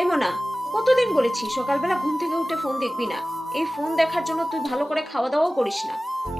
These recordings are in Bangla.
এমো না কতদিন বলেছি, সকালবেলা ঘুম থেকে উঠে ফোন দেখবি না। এই ফোন দেখার জন্য তুই ভালো করে খাওয়া দাওয়াও করিস না।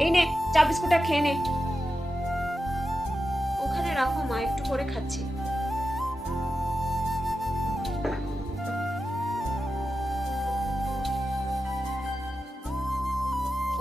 এই নে, চা বিস্কুটটা খেয়ে নে। ওখানে রাখো, মা একটু করে খাচ্ছি।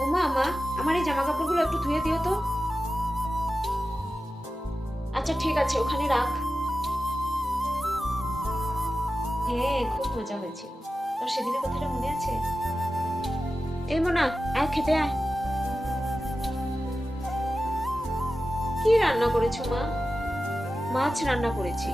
ও মা মা, আমার এই জামা কাপড়গুলো একটু ধুয়ে দিও তো। আচ্ছা ঠিক আছে, ওখানে রাখ। হ্যাঁ খুব মজা হয়েছিল? তোর সেদিনের কথাটা মনে আছে? মোনা আয় খেতে আয়। কি রান্না করেছ মা? মাছ রান্না করেছি।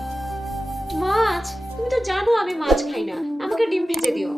মাছ? তুমি তো জানো আমি মাছ খাই না। আমাকে ডিম ভেজে দিও।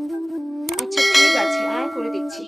আচ্ছা ঠিক আছে আয় করে দিচ্ছি।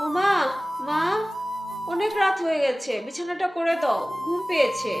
ও মা মা? অনেক রাত হয়ে গেছে, বিছানাটা করে দাও, ঘুম পেয়েছে।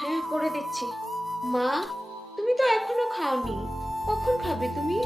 হ্যাঁ করে দিচ্ছি। মা, তুমি তো এখনও খাওনি। কখন খাবে তুমি?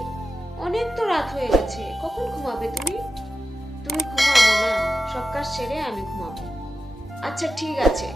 অনেক তো রাত হয়ে গেছে, কখন ঘুমাবে তুমি? তুমি ঘুমাবো না, সব কাজ সেরে আমি ঘুমাবো। আচ্ছা ঠিক আছে।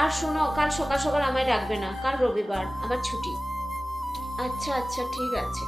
আর শোনো, কাল সকাল সকাল আমায় রাখবে না, কাল রবিবার, আমার ছুটি। আচ্ছা আচ্ছা ঠিক আছে।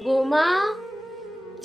বৌমা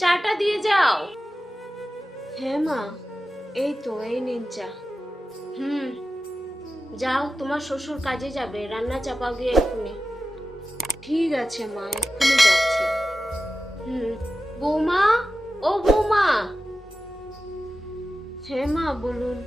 চাটা দিয়ে যাও। হ্যাঁ মা এই তো এই নিন চা। হুম যাও তোমার শ্বশুর কাজে যাবে রান্না চাপাও গিয়ে এক্ষুনি। ঠিক আছে মা এক্ষুনি যাচ্ছি। হুম বৌমা ও বৌমা। হ্যাঁ মা বলুন।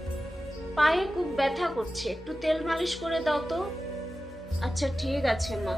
পায়ে খুব ব্যথা করছে একটু তেল মালিশ করে দাও তো। আচ্ছা ঠিক আছে মা।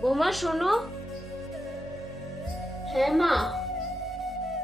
বৌমা শোনো হ্যাঁ মা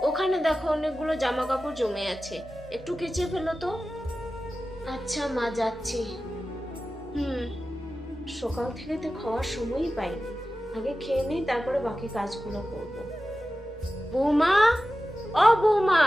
ওখানে দেখো অনেকগুলো জামা কাপড় জমে আছে। একটু কেচে ফেলো তো। আচ্ছা মা যাচ্ছি। হুম। সকাল থেকে তো খাওয়ার সময়ই পাইনি। আগে খেয়ে নেই তারপরে বাকি কাজগুলো করব। বৌমা? ও বৌমা!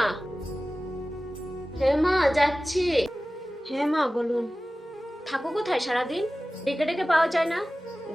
হ্যাঁ মা যাচ্ছি। হ্যাঁ মা বলুন। থাকো কোথায় সারাদিন? ডেকে ডেকে পাওয়া যায় না।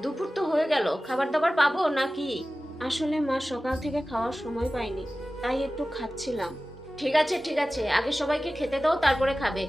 দুপুর তো হয়ে গেল খাবার দাবার পাবো নাকি? আসলে মা সকাল থেকে খাওয়ার সময় পাইনি তাই একটু খাচ্ছিলাম। ঠিক আছে ঠিক আছে আগে সবাইকে খেতে দাও তারপরে খাবে।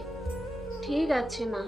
ঠিক আছে মা।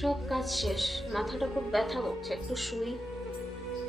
সব কাজ শেষ মাথাটা খুব ব্যথা করছে একটু শুই।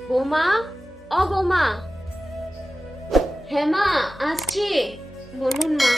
বৌমা? ও বৌমা! হ্যাঁ মা আসছি। বলুন মা।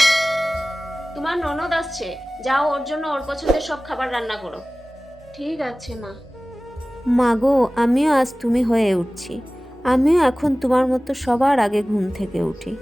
তোমার ননদ আসছে যাও ওর জন্য ওর পছন্দের সব খাবার রান্না করো। ঠিক আছে মা। মাগো, আমিও আজ তুমি হয়ে উঠছি। আমিও এখন তোমার মতো সবার আগে ঘুম থেকে উঠি।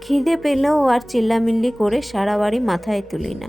খিদে পেলেও আর চিল্লামিল্লি করে সারা বাড়ি মাথায় তুলি না।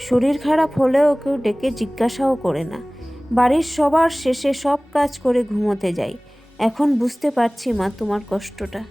শরীর খারাপ হলেও কেউ ডেকে জিজ্ঞাসাও করে না। বাড়ির সবার শেষে সব কাজ করে ঘুমোতে যাই। এখন বুঝতে পারছি মা তোমার কষ্টটা।